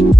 Howdy,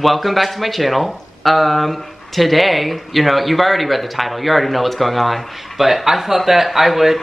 welcome back to my channel. Um, today, you know, you've already read the title, you already know what's going on, but I thought that I would,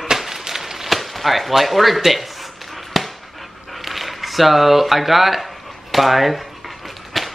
alright, well I ordered this. So, I got five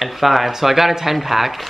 and five, so I got a 10 pack.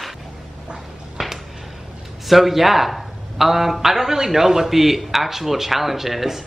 So yeah, um, I don't really know what the actual challenge is,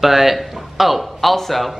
but, oh, also,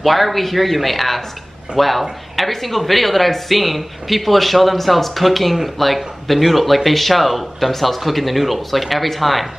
why are we here you may ask? Well, every single video that I've seen, people show themselves cooking like the noodle, like they show themselves cooking the noodles, like every time.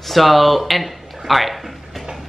So, and, alright,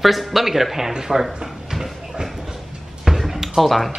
first let me get a pan before, hold on.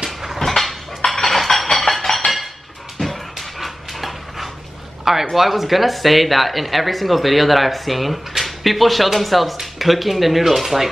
Alright, well I was gonna say that in every single video that I've seen, people show themselves cooking the noodles like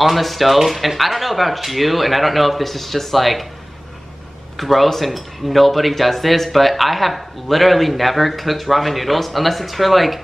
on the stove. And I don't know about you and I don't know if this is just like gross and nobody does this but I have literally never cooked ramen noodles unless it's for like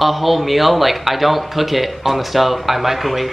a whole meal. Like I don't cook it on the stove. I microwave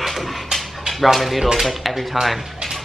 ramen noodles like every time.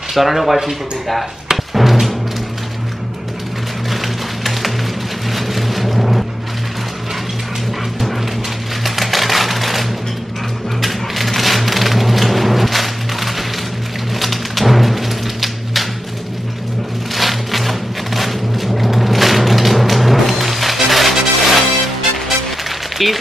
So I don't know why people do that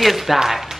As that.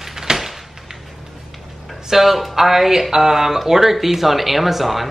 So I um, ordered these on Amazon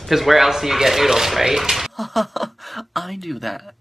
because where else do you get noodles, right? I do that.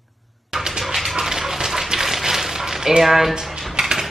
And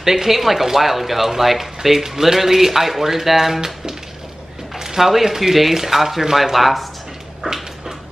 they came like a while ago. Like they literally, I ordered them probably a few days after my last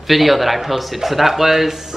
video that I posted. So that was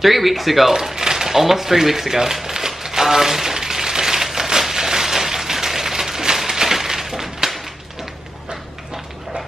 three weeks ago, almost three weeks ago. Um,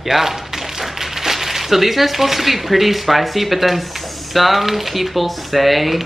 yeah. So these are supposed to be pretty spicy, but then some people say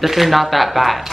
that they're not that bad.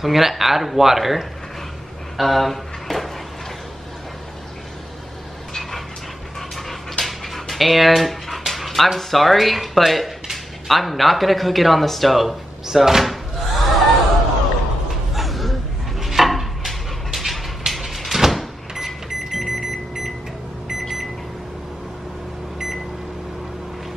So I'm gonna add water. Um, And I'm sorry, but I'm not gonna cook it on the stove. So.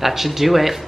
That should do it.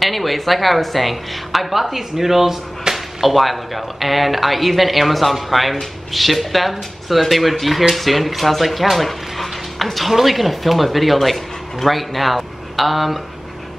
Anyways, like I was saying, I bought these noodles a while ago and I even Amazon Prime shipped them so that they would be here soon because I was like, yeah, like I'm totally gonna film a video like right now. Um,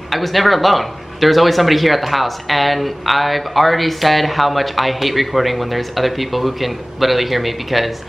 I was never alone. There's always somebody here at the house and I've already said how much I hate recording when there's other people who can literally hear me because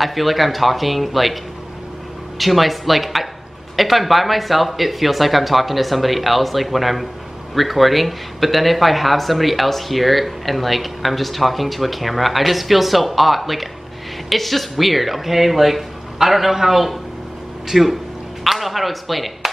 I feel like I'm talking like to my, like I, if I'm by myself, it feels like I'm talking to somebody else like when I'm recording but then if I have somebody else here and like I'm just talking to a camera I just feel so odd like it's just weird okay like I don't know how to, I don't know how to explain it.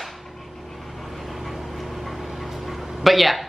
But yeah.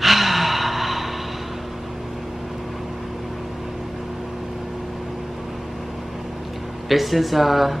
this is, uh,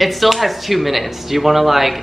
it still has two minutes. Do you want to like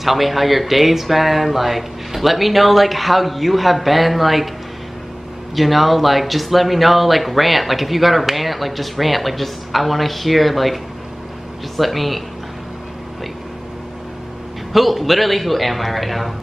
tell me how your day's been? Like, let me know like how you have been like you know like just let me know like rant. Like if you got a rant like just rant. Like just I want to hear like just let me like who literally who am I right now?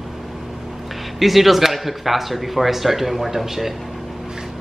These noodles gotta cook faster before I start doing more dumb shit.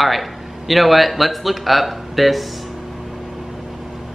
Alright you know what? Let's look up this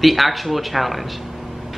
the actual challenge.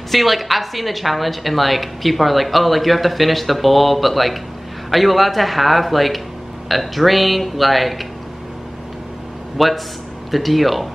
See like I've seen the challenge and like people are like oh like you have to finish the bowl but like are you allowed to have like a drink? Like, what's the deal?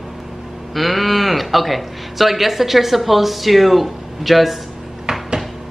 Mmm, okay. So I guess that you're supposed to just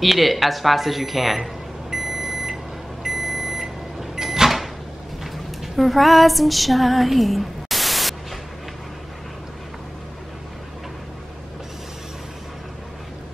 eat it as fast as you can. rise and shine.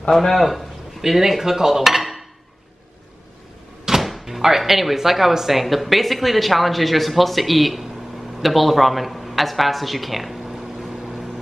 Oh no, they didn't cook all the way. Anyways, like I was saying, the basically the challenge is you're supposed to eat the bowl of ramen as fast as you can.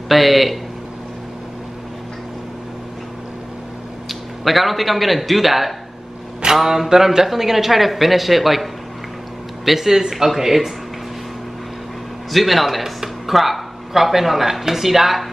But like I don't think I'm gonna do that. Um, but I'm definitely gonna try to finish it like this is okay, it's zoom in on this. Crop. Crop in on that. Do you see that?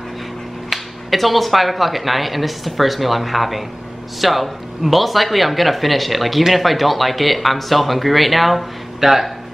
It's almost 5 o'clock at night and this is the first meal I'm having. So, most likely I'm gonna finish it. Like even if I don't like it, I'm so hungry right now that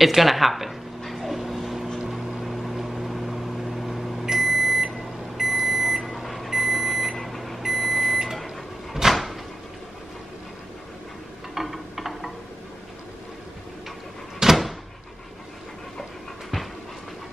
it's gonna happen.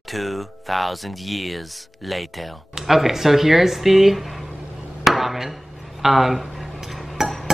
Two thousand years later. Okay, so here's the ramen. Um,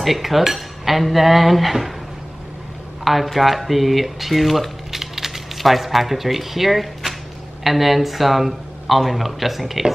it cooked, and then I've got the two spice packets right here, and then some almond milk just in case.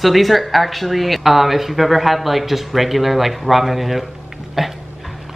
So these are actually, um, if you've ever had like just regular like ramen,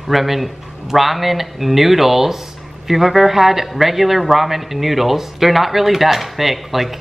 ramen, ramen noodles. If you've ever had regular ramen noodles, they're not really that thick. Like,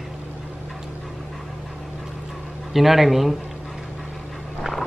you know what I mean?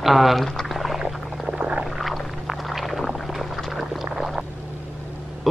Um.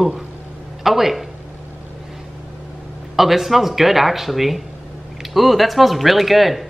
Ooh. Oh wait. Oh, this smells good actually. Ooh, that smells really good.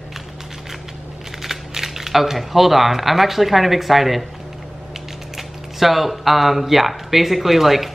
Okay, hold on. I'm actually kind of excited. So, um, yeah, basically like,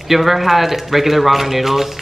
if you've ever had regular ramen noodles,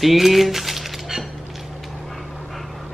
these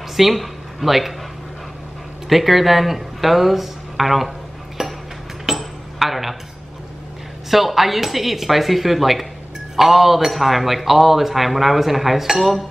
seem like thicker than those. I don't, I don't know. So I used to eat spicy food like all the time, like all the time when I was in high school.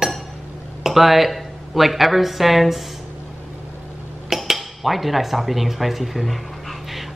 But like ever since, why did I stop eating spicy food?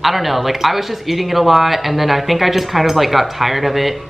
I don't know, like I was just eating it a lot and then I think I just kind of like got tired of it.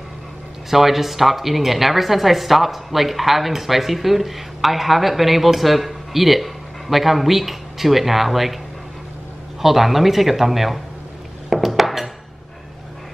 So I just stopped eating it. And ever since I stopped like having spicy food, I haven't been able to eat it. Like I'm weak to it now. Like, hold on, let me take a thumbnail.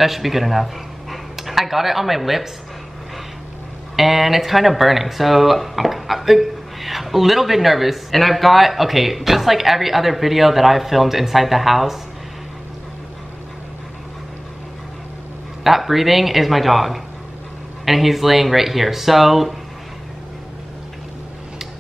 That should be good enough. I got it on my lips and it's kind of burning. So I'm a little bit nervous. And I've got, okay, just like every other video that I've filmed inside the house, that breathing is my dog. And he's laying right here. So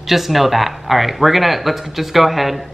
just know that. All right, we're gonna, let's just go ahead.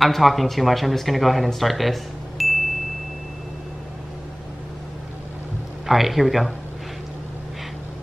I'm talking too much. I'm just gonna go ahead and start this. All right, here we go.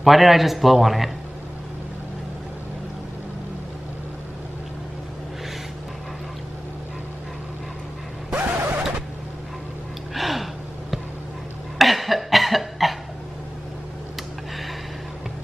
Why did I just blow on it?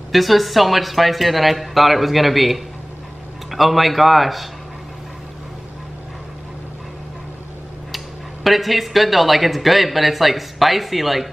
this was so much spicier than I thought it was gonna be. Oh my gosh. But it tastes good though, like it's good, but it's like spicy, like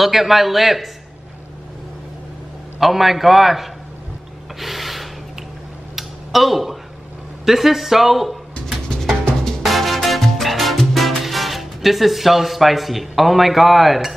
Look at my lips. Oh my gosh. Oh, this is so, this is so spicy. Oh my God.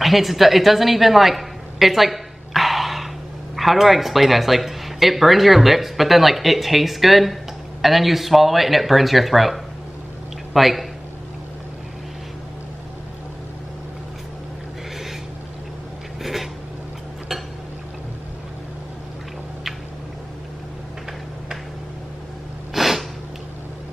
And it's, it doesn't even like, it's like, how do I explain this? Like, it burns your lips, but then like, it tastes good, and then you swallow it and it burns your throat. Like,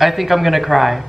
I think I'm gonna cry.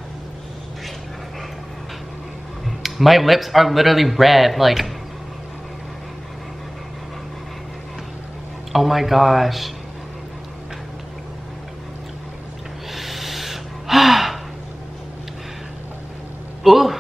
My lips are literally red, like. Oh my gosh. Ooh.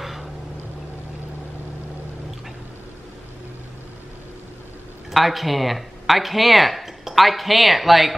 I can't. I can't. I can't. Like,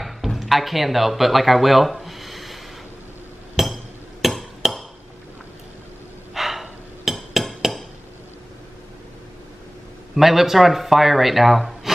I can though, but like I will. My lips are on fire right now.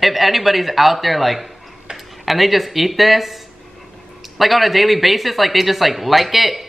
if anybody's out there like and they just eat this like on a daily basis like they just like like it.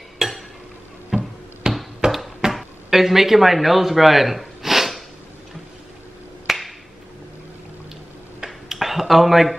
It's making my nose run. Oh my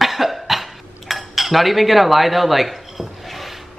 not even gonna lie though like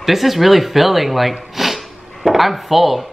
this is really filling like I'm full.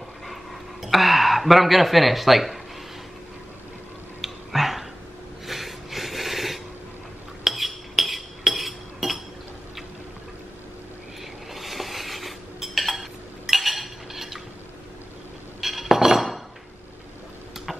But I'm gonna finish like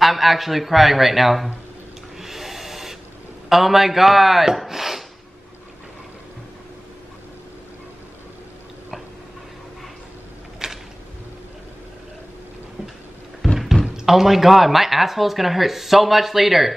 I'm actually crying right now. Oh my god. Oh my god, my asshole is gonna hurt so much later.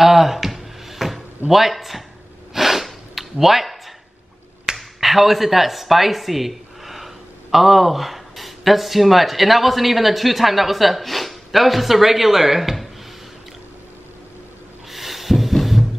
Uh, what? What? How is it that spicy? Oh, that's too much. And that wasn't even a two time, that was a, that was just a regular.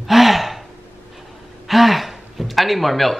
I need more milk.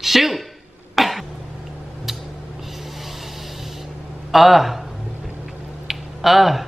Shoot! Uh. Uh.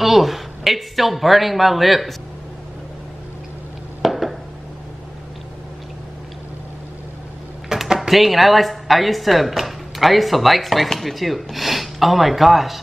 Ooh, it's still burning my lips. Dang, and I like I used to I used to like spicy food too. Oh my gosh.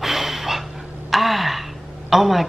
ah. Oh my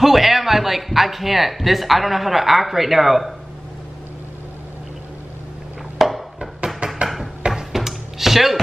Who am I? Like I can't. This I don't know how to act right now. Shoot.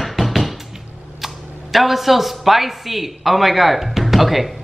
That was so spicy. Oh my god. Okay.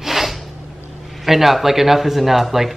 Enough. Like enough is enough. Like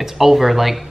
it's over. Like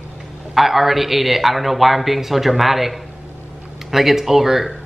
I already ate it. I don't know why I'm being so dramatic. Like it's over.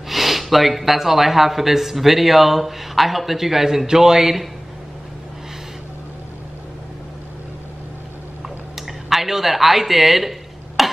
Like that's all I have for this video. I hope that you guys enjoyed. I know that I did.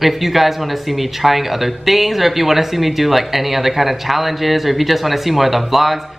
if you guys want to see me trying other things or if you want to see me do like any other kind of challenges or if you just want to see more of the vlogs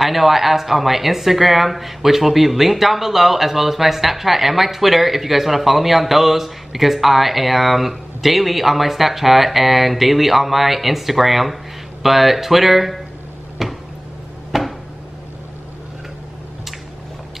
I know I ask on my Instagram which will be linked down below as well as my Snapchat and my Twitter if you guys want to follow me on those because I am daily on my Snapchat and daily on my Instagram but Twitter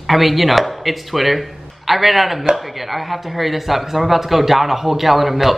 I mean you know it's Twitter I ran out of milk again. I have to hurry this up because I'm about to go down a whole gallon of milk.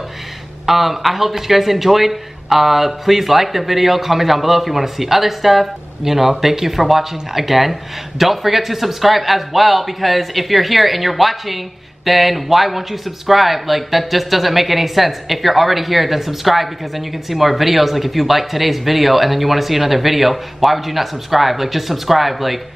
Um, I hope that you guys enjoyed. Uh, please like the video, comment down below if you want to see other stuff. You know, thank you for watching again. Don't forget to subscribe as well because if you're here and you're watching, then why won't you subscribe? Like, that just doesn't make any sense. If you're already here, then subscribe because then you can see more videos. Like, if you like today's video and then you want to see another video, why would you not subscribe? Like, just subscribe, like,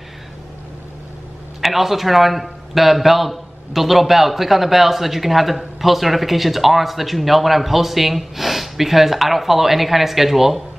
and also turn on the bell the little bell. Click on the bell so that you can have the post notifications on so that you know when I'm posting because I don't follow any kind of schedule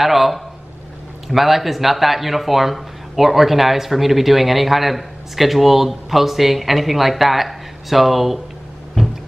at all. My life is not that uniform or organized for me to be doing any kind of scheduled posting, anything like that. So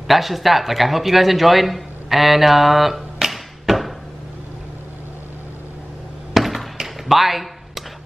that's just that. Like I hope you guys enjoyed and uh, bye.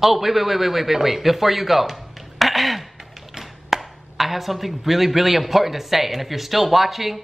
Oh, wait, wait, wait, wait, wait, wait, wait. Before you go. I have something really, really important to say. And if you're still watching,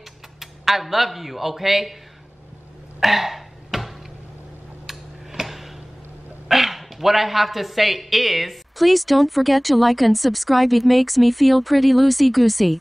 I love you, okay? what I have to say is... Please don't forget to like and subscribe. It makes me feel pretty loosey-goosey.